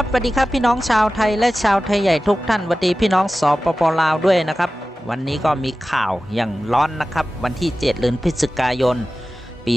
ครับสวัสดีครับพี่น้องชาวไทยและชาวไทยใหญ่ทุกท่านสวัสดีพี่น้องสปปลาวด้วยนะครับ วันนี้ก็มีข่าวอย่างร้อนนะครับ วันที่ 7 เดือนพฤศจิกายน ปี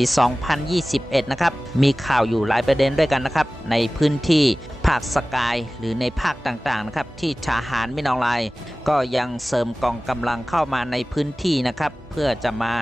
2021 นะครับ มีข่าวอยู่หลายประเด็นด้วยกันนะครับ ในพื้นที่ภาคสกายหรือในภาคต่างๆนะครับ ที่ทหารไม่นองลาย ก็ยังเสริมกองกำลังเข้ามาในพื้นที่นะครับ เพื่อจะมา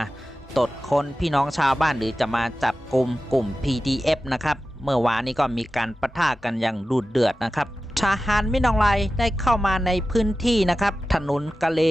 ตรวจค้นพี่น้องชาวบ้านหรือจะมาจับกลุ่มกลุ่ม PDF นะครับ เมื่อวานนี้ก็มีการประทะกันอย่างดุเดือดนะครับทหารมินองไลได้เข้ามาในพื้นที่นะครับ ถนนกะเล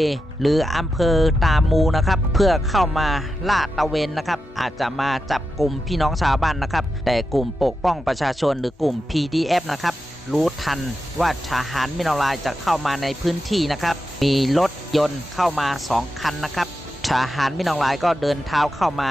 หรืออำเภอตามูนะครับ เพื่อเข้ามาลาดตะเวนนะครับ อาจจะมาจับกลุ่มพี่น้องชาวบ้านนะครับ แต่กลุ่มปกป้องประชาชนหรือกลุ่ม PDF นะครับรู้ทันว่าทหารมินองไลจะเข้ามาในพื้นที่นะครับ มีรถยนต์เข้ามา 2 คันนะครับทหารมินองไลก็เดินเท้าเข้ามา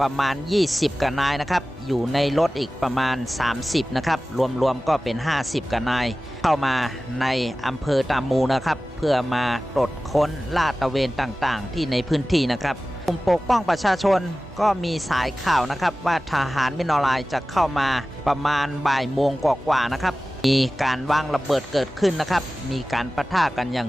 ประมาณ 20กว่านายนะครับ อยู่ในรถอีกประมาณ 30 นะครับ รวมๆก็เป็น 50กว่านาย เข้ามาในอำเภอตามูนะครับ เพื่อมาตรวจค้นลาดตระเวนต่างๆ ที่ในพื้นที่นะครับกลุ่มปกป้องประชาชนก็มีสายข่าวนะครับ ว่าทหารมินอลายจะเข้ามาประมาณบ่ายโมงกว่าๆนะครับ มีการวางระเบิดเกิดขึ้นนะครับ มีการประทะกันอย่าง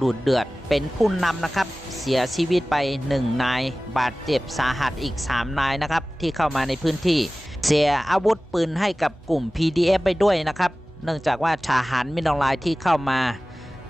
ดุเดือด เป็นผู้นำนะครับ เสียชีวิตไป 1 นาย บาดเจ็บสาหัสอีก 3 นายนะครับ ที่เข้ามาในพื้นที่ เสียอาวุธปืนให้กับกลุ่ม PDF ไปด้วยนะครับ เนื่องจากว่าทหารมินอลายที่เข้ามา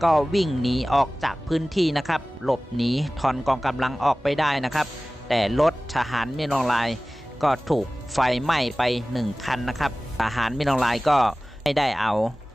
ก็วิ่งหนีออกจากพื้นที่นะครับ หลบหนีถอนกองกำลังออกไปได้นะครับ แต่รถทหารมินอลาย ก็ถูกไฟไหม้ไป 1 คันนะครับ ทหารมินอลายก็ไม่ได้เอา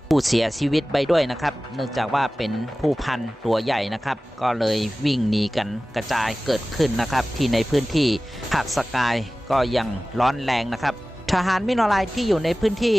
ผู้เสียชีวิตไปด้วยนะครับ เนื่องจากว่าเป็นผู้พันตัวใหญ่นะครับ ก็เลยวิ่งหนีกันกระจายเกิดขึ้นนะครับ ที่ในพื้นที่ภาคสกายก็ยังร้อนแรงนะครับ ทหารมินอลายที่อยู่ในพื้นที่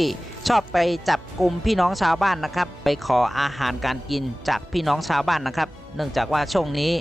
ชอบไปจับกลุ่มพี่น้องชาวบ้านนะครับ ไปขออาหารการกินจากพี่น้องชาวบ้านนะครับ เนื่องจากว่าช่วงนี้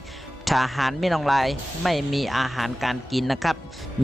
ทหารมินองลายไม่มีอาหารการกินนะครับ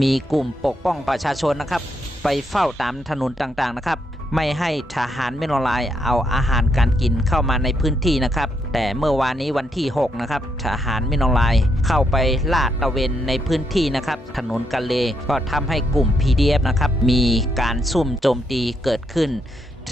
มีกลุ่มปกป้องประชาชนนะครับ ไปเฝ้าตามถนนต่างๆนะครับ ไม่ให้ทหารมินองลายเอาอาหารการกินเข้ามาในพื้นที่นะครับ แต่เมื่อวานนี้วันที่ 6 นะครับทหารมินองลายเข้าไปลาดตระเวนในพื้นที่นะครับ ถนนกะเลก็ทำให้กลุ่ม PDF นะครับมีการซุ่มโจมตีเกิดขึ้น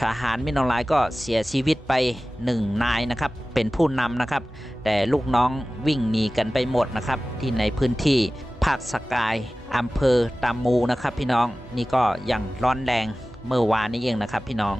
ทหารมินอลน์ก็เสียชีวิตไป 1 นายนะครับ เป็นผู้นำนะครับ แต่ลูกน้องวิ่งหนีกันไปหมดนะครับ ที่ในพื้นที่ภาคสกายอำเภอตามูนะครับ พี่น้องนี่ก็ยังร้อนแรง เมื่อวานนี้เองนะครับพี่น้อง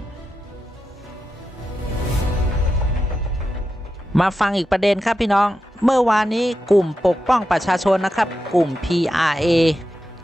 มาฟังอีกประเด็นครับพี่น้อง เมื่อวานนี้กลุ่มปกป้องประชาชนนะครับ กลุ่ม PRA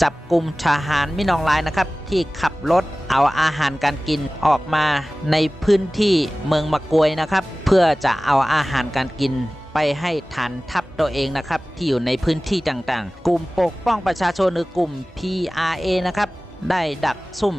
จับกลุ่มทหารมินองไลน์นะครับ ที่ขับรถเอาอาหารการกินออกมาในพื้นที่เมืองมะกวยนะครับ เพื่อจะเอาอาหารการกินไปให้ฐานทัพตัวเองนะครับ ที่อยู่ในพื้นที่ต่างๆ กลุ่มปกป้องประชาชนหรือกลุ่ม PRA นะครับ ได้ดักซุ่ม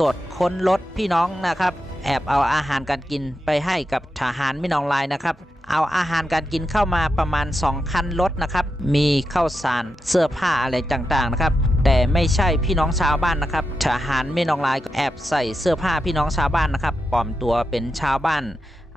ตรวจค้นรถพี่น้องนะครับ แอบเอาอาหารการกินไปให้กับทหารมินองลน์นะครับ เอาอาหารการกินเข้ามาประมาณ 2 คันรถนะครับ มีข้าวสารเสื้อผ้าอะไรต่างๆนะครับ แต่ไม่ใช่พี่น้องชาวบ้านนะครับ ทหารไม่นองลายแอบใส่เสื้อผ้าพี่น้องชาวบ้านนะครับปลอมตัวเป็นชาวบ้าน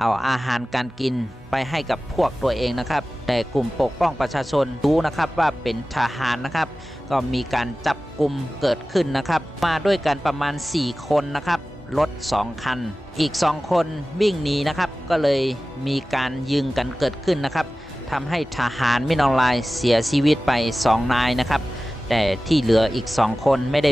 เอาอาหารการกินไปให้กับพวกตัวเองนะครับ แต่กลุ่มปกป้องประชาชนรู้นะครับว่าเป็นทหารนะครับ ก็มีการจับกลุ่มเกิดขึ้นนะครับ มาด้วยกันประมาณ 4 คนนะครับรถ 2 คัน อีก 2 คนวิ่งหนีนะครับ ก็เลยมีการยิงกันเกิดขึ้นนะครับทำให้ทหารมินออนไลน์เสียชีวิตไป 2 นายนะครับ แต่ที่เหลืออีก 2 คนไม่ได้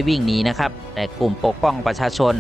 วิ่งหนีนะครับ แต่กลุ่มปกป้องประชาชน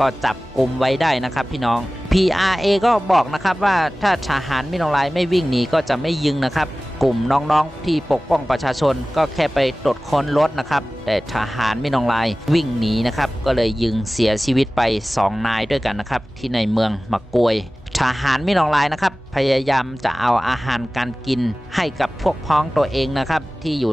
ก็จับกลุ่มไว้ได้นะครับพี่น้อง PRA ก็บอกนะครับว่าถ้าทหารมินออนไลน์ไม่วิ่งหนีก็จะไม่ยิงนะครับ กลุ่มน้องๆที่ปกป้องประชาชนก็แค่ไปตรวจค้นรถนะครับ แต่ทหารมินออนไลน์วิ่งหนีนะครับ ก็เลยยิงเสียชีวิตไป 2 นายด้วยกันนะครับ ที่ในเมืองมะกวย ทหารมินออนไลน์นะครับ พยายามจะเอาอาหารการกินให้กับพวกพ้องตัวเองนะครับ ที่อยู่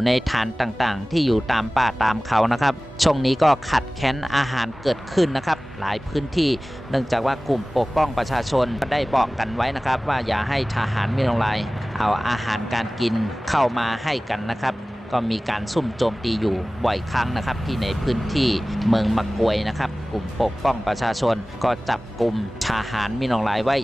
ในฐานต่างๆ ที่อยู่ตามป่าตามเขานะครับ ช่วงนี้ก็ขัดแค้นอาหารเกิดขึ้นนะครับ หลายพื้นที่ เนื่องจากว่ากลุ่มปกป้องประชาชนได้บอกกันไว้นะครับ ว่าอย่าให้ทหารมินออนไลน์เอาอาหารการกินเข้ามาให้กันนะครับก็มีการซุ่มโจมตีอยู่บ่อยครั้งนะครับ ที่ในพื้นที่เมืองมะกวยนะครับ กลุ่มปกป้องประชาชน ก็จับกลุ่มทหารมินออนไลน์ไว้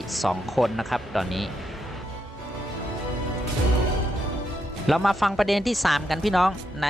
2 คนนะครับตอนนี้เรามาฟังประเด็นที่ 3 กันพี่น้องใน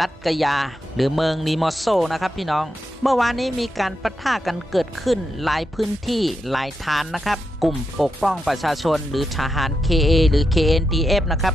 รัฐกยา หรือเมืองนิโมโซนะครับพี่น้อง เมื่อวานนี้มีการประทะกันเกิดขึ้นหลายพื้นที่หลายฐานนะครับ กลุ่มปกป้องประชาชน หรือทหาร KA หรือ KNTF นะครับ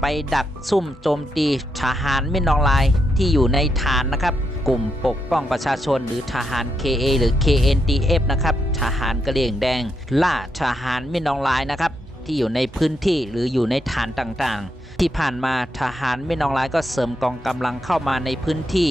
ไปดักซุ่มโจมตีทหารมินออนไลน์ที่อยู่ในฐานนะครับ กลุ่มปกป้องประชาชน หรือทหาร KA หรือ KNTF นะครับทหารกระเหลี่ยงแดง ล่าทหารมินออนไลน์นะครับที่อยู่ในพื้นที่หรืออยู่ในฐานต่างๆ ที่ผ่านมาทหารมินออนไลน์ก็เสริมกองกำลังเข้ามาในพื้นที่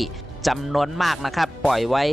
จำนวนมากนะครับ ปล่อยไว้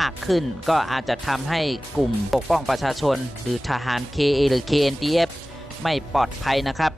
มากขึ้น ก็อาจจะทำให้กลุ่มปกป้องประชาชน หรือทหาร KA หรือ KNTF ไม่ปลอดภัยนะครับ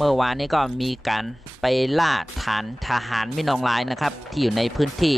เมื่อวานนี้ก็มีการไปล่าฐานทหารมินองลน์นะครับ ที่อยู่ในพื้นที่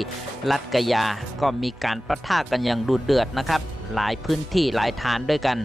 รัฐกยา ก็มีการประทะกันอย่างดุเดือดนะครับ หลายพื้นที่หลายฐานด้วยกัน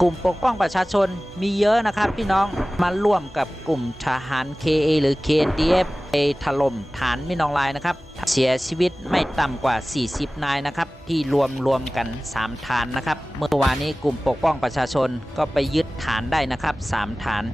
กลุ่มปกป้องประชาชนมีเยอะนะครับ พี่น้องมาร่วมกับกลุ่มทหาร KA หรือ KDF ไปถล่มฐานมินองลน์นะครับ เสียชีวิตไม่ต่ำกว่า 40 นายนะครับ ที่รวมรวมกัน 3 ฐานนะครับ เมื่อวานนี้กลุ่มปกป้องประชาชนก็ไปยึดฐานได้นะครับ 3 ฐาน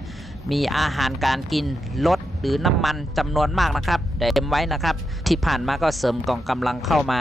มีอาหารการกินรถหรือน้ำมันจำนวนมากนะครับแต่เต็มไว้นะครับ ที่ผ่านมาก็เสริมกองกำลังเข้ามา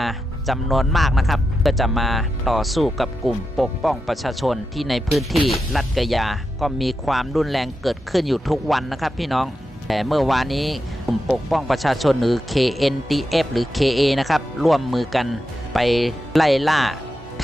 จำนวนมากนะครับ เพื่อจะมาต่อสู้กับกลุ่มปกป้องประชาชนที่ในพื้นที่รัฐกะยา ก็มีความรุนแรงเกิดขึ้นอยู่ทุกวันนะครับ พี่น้อง แต่เมื่อวานนี้กลุ่มปกป้องประชาชนหรือ KNTF หรือ KA นะครับร่วมมือกันไปไล่ล่า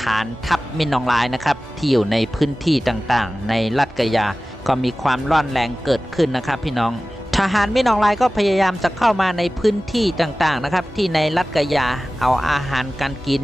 ฐานทัพมินนองลน์นะครับที่อยู่ในพื้นที่ต่างๆ ในรัฐกะยา ก็มีความร้อนแรงเกิดขึ้นนะครับพี่น้อง ทหารมินองไลน์ก็พยายามจะเข้ามาในพื้นที่ต่างๆนะครับ ที่ในรัฐกะยาเอาอาหารการกิน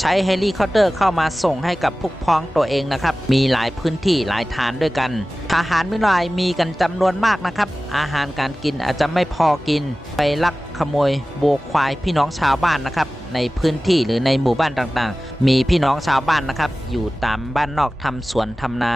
ใช้เฮลิคอปเตอร์เข้ามาส่งให้กับพวกพ้องตัวเองนะครับ มีหลายพื้นที่หลายฐานด้วยกัน ทหารมินไลน์มีกันจำนวนมากนะครับ อาหารการกินอาจจะไม่พอกินไปลัก ขโมยโบวควายพี่น้องชาวบ้านนะครับ ในพื้นที่หรือในหมู่บ้านต่างๆ มีพี่น้องชาวบ้านนะครับ อยู่ตามบ้านนอกทำสวนทำนา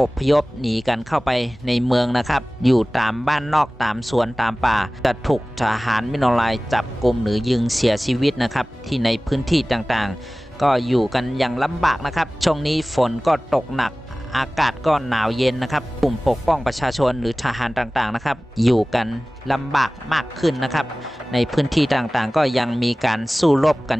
อพยพหนีกันเข้าไปในเมืองนะครับ อยู่ตามบ้านนอกตามสวนตามป่า จะถูกทหารมินออนลน์จับกลุ่มหรือยิงเสียชีวิตนะครับ ที่ในพื้นที่ต่างๆ ก็อยู่กันอย่างลำบากนะครับช่วงนี้ฝนก็ตกหนัก อากาศก็หนาวเย็นนะครับ กลุ่มปกป้องประชาชนหรือทหารต่างๆนะครับ อยู่กันลำบากมากขึ้นนะครับ ในพื้นที่ต่างๆ ก็ยังมีการสู้รบกัน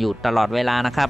อยู่ตลอดเวลานะครับ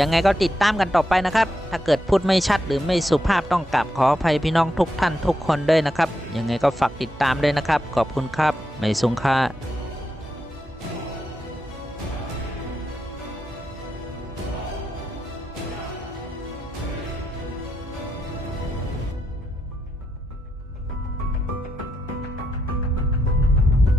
ยังไงก็ติดตามกันต่อไปนะครับ ถ้าเกิดพูดไม่ชัดหรือไม่สุภาพต้องกลับขออภัยพี่น้องทุกท่านทุกคนด้วยนะครับ ยังไงก็ฝากติดตามด้วยนะครับ ขอบคุณครับ ไม่สงค่า